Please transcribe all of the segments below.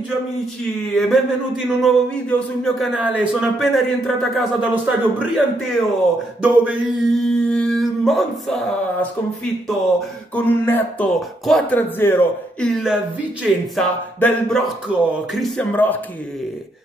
pomeriggio amici e benvenuti in un nuovo video sul mio canale. Sono appena rientrato a casa dallo stadio Brianteo Dove il Monza ha sconfitto con un netto 4-0 Il Vicenza del Brocco, Christian Brocchi.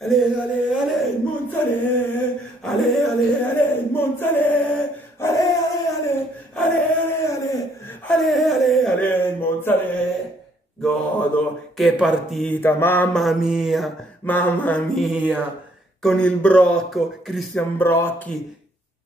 Ale ale ale il Monza le Ale ale ale il Monza le Ale ale ale Ale ale ale Ale ale ale il Monza le Godo, che partita, mamma mia, mamma mia, con il Brocco, Cristian Brocchi,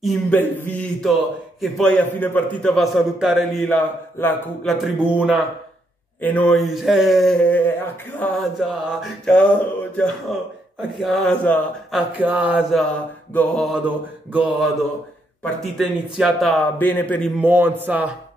imbelvito, che poi a fine partita va a salutare lì la, la, la tribuna. E noi, eh, a casa, ciao, ciao, a casa, a casa, godo, godo, partita iniziata bene per il Monza.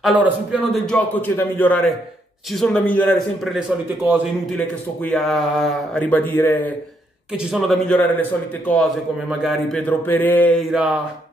Allora, sul piano del gioco c'è da migliorare ci sono da migliorare sempre le solite cose, inutile che sto qui a, a ribadire che ci sono da migliorare le solite cose come magari Pedro Pereira,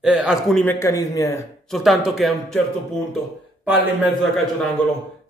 eh, alcuni meccanismi, eh. soltanto che a un certo punto palla in mezzo da calcio d'angolo,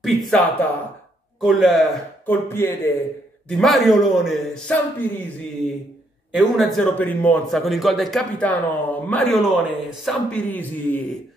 pizzata col, col piede di Mario Lone, Sampirisi e 1-0 per il Monza con il gol del capitano Mario Lone, Sampirisi.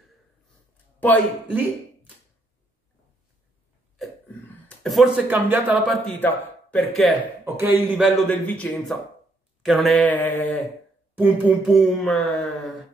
Poi lì e forse è cambiata la partita perché, ok, il livello del Vicenza, che non è pum pum pum, eh,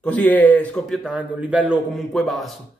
così è scoppiettante, un livello comunque basso.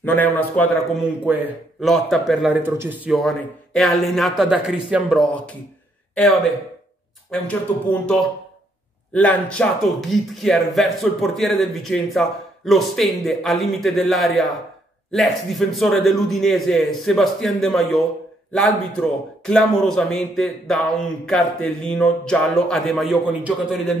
Non è una squadra comunque lotta per la retrocessione, è allenata da Christian Brocchi. E vabbè, a un certo punto lanciato Gitkier verso il portiere del Vicenza, lo stende al limite dell'area l'ex difensore dell'Udinese Sebastien De Maio, l'arbitro clamorosamente dà un cartellino giallo a De Maio con i giocatori del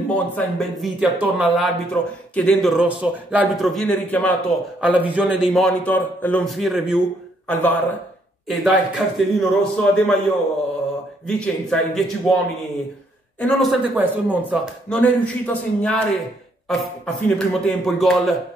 Monza imbelviti attorno all'arbitro chiedendo il rosso, l'arbitro viene richiamato alla visione dei monitor, all'on-field review, al VAR e dà il cartellino rosso a De Maio, Vicenza, i dieci uomini. E nonostante questo il Monza non è riuscito a segnare a, a fine primo tempo il gol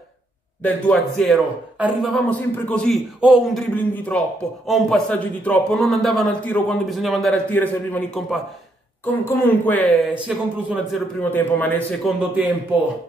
del 2-0. Arrivavamo sempre così, o un dribbling di troppo, o un passaggio di troppo, non andavano al tiro quando bisognava andare al tiro e servivano i compagni. Com comunque si è concluso 1-0 il primo tempo, ma nel secondo tempo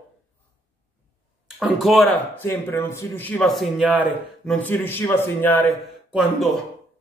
ancora sempre non si riusciva a segnare, non si riusciva a segnare quando,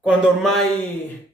quando ormai,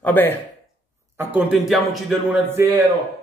vabbè, accontentiamoci dell'1-0,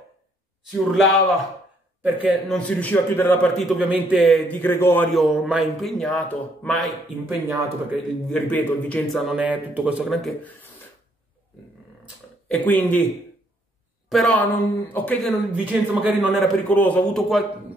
si urlava, perché non si riusciva a chiudere la partita ovviamente di Gregorio mai impegnato, mai impegnato perché ripeto il Vicenza non è tutto questo granché. E quindi però non, ok che il Vicenza magari non era pericoloso, ha avuto qual,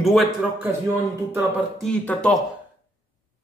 due o tre occasioni tutta la partita, toh,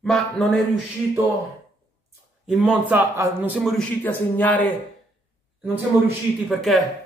ma non è riuscito il Monza, a, non siamo riusciti a segnare, non siamo riusciti perché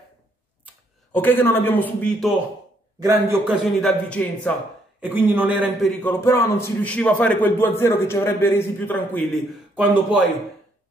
Ok che non abbiamo subito grandi occasioni da Vicenza e quindi non era in pericolo, però non si riusciva a fare quel 2-0 che ci avrebbe resi più tranquilli. Quando poi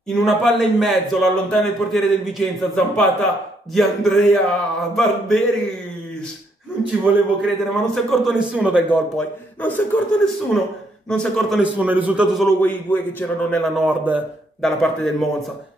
in una palla in mezzo l'allontana il portiere del Vicenza, zampata di Andrea Barberis. Non ci volevo credere, ma non si è accorto nessuno del gol poi. Non si è accorto nessuno. Non si è accorto nessuno, è risultato solo quei due che c'erano nella nord dalla parte del Monza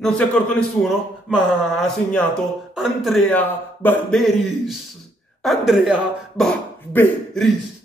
non si è accorto nessuno, ma ha segnato Andrea Barberis. Andrea Barberis.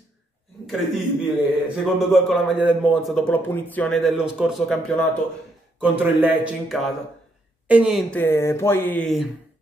Incredibile, secondo gol con la maglia del Monza dopo la punizione dello scorso campionato contro il Lecce in casa. E niente, poi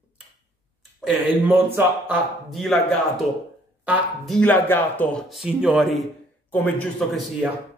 eh, il Monza ha dilagato, ha dilagato, signori, come giusto che sia.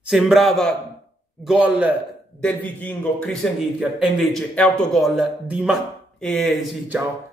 Sembrava gol del vichingo Christian Hitler e invece è autogol di Ma... Eh sì, ciao.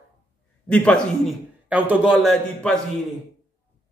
Di Pasini. È autogol di Pasini.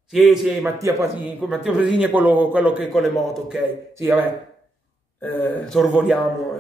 Sì, sì, Mattia Pasini. Mattia Pasini è quello, quello che con le moto, ok? Sì, vabbè. Eh, sorvoliamo.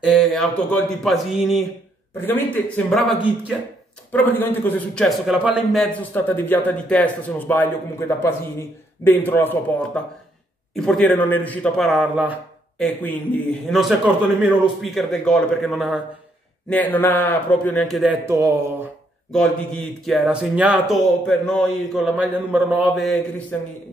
Eh, autogol di Pasini. Praticamente sembrava Gitcher, però praticamente cosa è successo? Che la palla in mezzo è stata deviata di testa, se non sbaglio, comunque da Pasini, dentro la sua porta. Il portiere non è riuscito a pararla e quindi non si è accorto nemmeno lo speaker del gol perché non ha, ne, non ha proprio neanche detto gol di Gittier, ha segnato per noi con la maglia numero 9 Christian,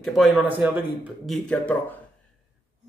che poi non ha segnato Gittier, però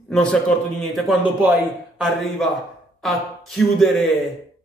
non si è accorto di niente. Quando poi arriva a chiudere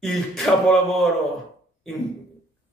il capolavoro, in,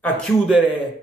a chiudere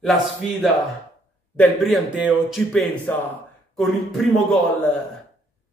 la sfida del Brianteo, ci pensa con il primo gol,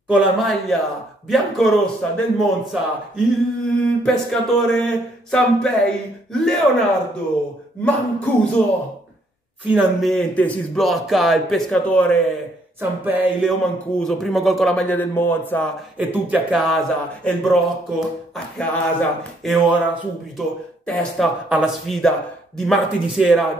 con la maglia biancorossa del Monza, il pescatore Sampei, Leonardo Mancuso. Finalmente si sblocca il pescatore Sampei, Leo Mancuso, primo gol con la maglia del Monza e tutti a casa, e il Brocco a casa e ora subito testa alla sfida di martedì sera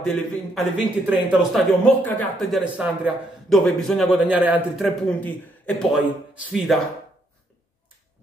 alle 20.30 allo stadio Mocca Gatta di Alessandria dove bisogna guadagnare altri tre punti e poi sfida.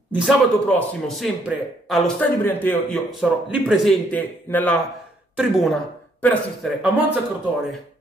Di sabato prossimo sempre allo stadio Brianteo io sarò lì presente nella tribuna per assistere a Monza Crotone.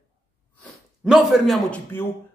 Non fermiamoci più.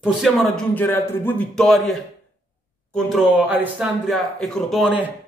Possiamo raggiungere altre due vittorie contro Alessandria e Crotone.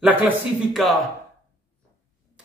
La classifica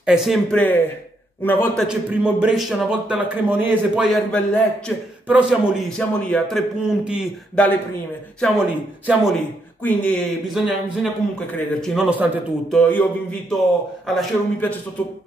è sempre una volta c'è primo Brescia, una volta la Cremonese, poi arriva il Lecce, però siamo lì, siamo lì a tre punti dalle prime, siamo lì, siamo lì. Quindi bisogna, bisogna comunque crederci, nonostante tutto. Io vi invito a lasciare un mi piace sotto...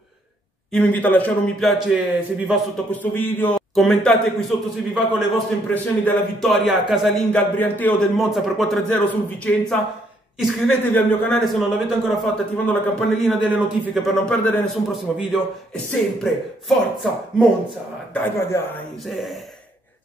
Io vi invito a lasciare un mi piace se vi va sotto questo video. Commentate qui sotto se vi va con le vostre impressioni della vittoria casalinga al Brianteo del Monza per 4-0 sul Vicenza. Iscrivetevi al mio canale se non l'avete ancora fatto attivando la campanellina delle notifiche per non perdere nessun prossimo video e sempre forza Monza, dai ragazzi,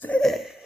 Yeah.